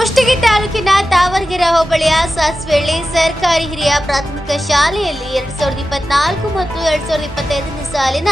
ಕುಷ್ಟಗಿ ತಾಲೂಕಿನ ತಾವರಗೆರೆ ಹೋಬಳಿಯ ಸಾಸ್ವೆಳ್ಳಿ ಸರ್ಕಾರಿ ಹಿರಿಯ ಪ್ರಾಥಮಿಕ ಶಾಲೆಯಲ್ಲಿ ಎರಡ್ ಸಾವಿರದ ಇಪ್ಪತ್ನಾಲ್ಕು ಮತ್ತು ಎರಡ್ ಸಾವಿರದ ಇಪ್ಪತ್ತೈದನೇ ಸಾಲಿನ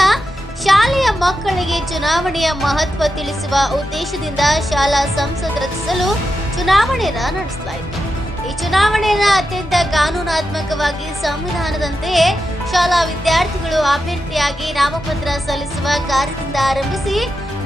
ಶಾಲೆಯ ಮಕ್ಕಳಿಗೆ ಚುನಾವಣೆಯ ಮಹತ್ವ ತಿಳಿಸುವ ಉದ್ದೇಶದಿಂದ ಶಾಲಾ ಸಂಸತ್ ರಚಿಸಲು ಚುನಾವಣೆಯನ್ನು ನಡೆಸಲಾಯಿತು. ಈ ಚುನಾವಣೆಯನ್ನು ಅತ್ಯಂತ ಕಾನೂನಾತ್ಮಕವಾಗಿ ಸಂವಿಧಾನದಂತೆಯೇ ಶಾಲಾ ವಿದ್ಯಾರ್ಥಿಗಳು ಅಭ್ಯರ್ಥಿಯಾಗಿ ನಾಮಪತ್ರ ಸಲ್ಲಿಸುವ ಕಾರ್ಯದಿಂದ ಆರಂಭಿಸಿ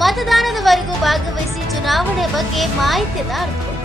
ಮತದಾನದವರೆಗೂ ಭಾಗವಹಿಸಿ ಚುನಾವಣೆ ಬಗ್ಗೆ ಮಾಹಿತಿಯನ್ನು ಅರಿತುಕೊಂಡರು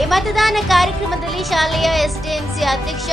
ಈ ಮತದಾನ ಕಾರ್ಯಕ್ರಮದಲ್ಲಿ ಶಾಲೆಯ ಎಸ್ಡಿಎಂಸಿ ಅಧ್ಯಕ್ಷ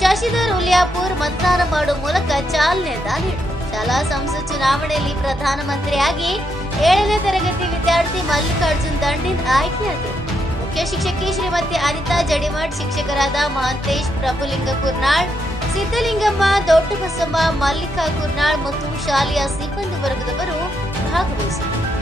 ಶಶಿಧರ್ ಉಲಿಯಾಪುರ್ ಮತದಾನ ಮಾಡುವ ಮೂಲಕ ಚಾಲನೆ ನೀಡಿದರು. ಶಾಲಾ ಸಂಸತ್ ಚುನಾವಣೆಯಲ್ಲಿ ಪ್ರಧಾನಮಂತ್ರಿಯಾಗಿ ಏಳನೇ ತರಗತಿ ವಿದ್ಯಾರ್ಥಿ ಮಲ್ಲಿಕಾರ್ಜುನ್ ದಂಡಿನ್ ಆಯ್ಕೆಯಾದರು. ಮುಖ್ಯ ಶಿಕ್ಷಕಿ ಶ್ರೀಮತಿ ಅನಿತಾ ಜಡಿಮಠ್ ಶಿಕ್ಷಕರಾದ ಮಹಂತೇಶ್, ಪ್ರಭುಲಿಂಗ ಕುರ್ನಾಳ್, ಸಿದ್ದಲಿಂಗಮ್ಮ, ದೊಡ್ಡಬಸಮ್ಮ, ಮಲ್ಲಿಕಾ ಕುರ್ನಾಳ್ ಮತ್ತು ಶಾಲೆಯ ಸಿಬ್ಬಂದಿ ವರ್ಗದವರು ಭಾಗವಹಿಸಿದರು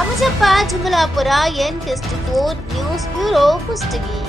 Amajappa Jumalapura N four news bureau Kushtagi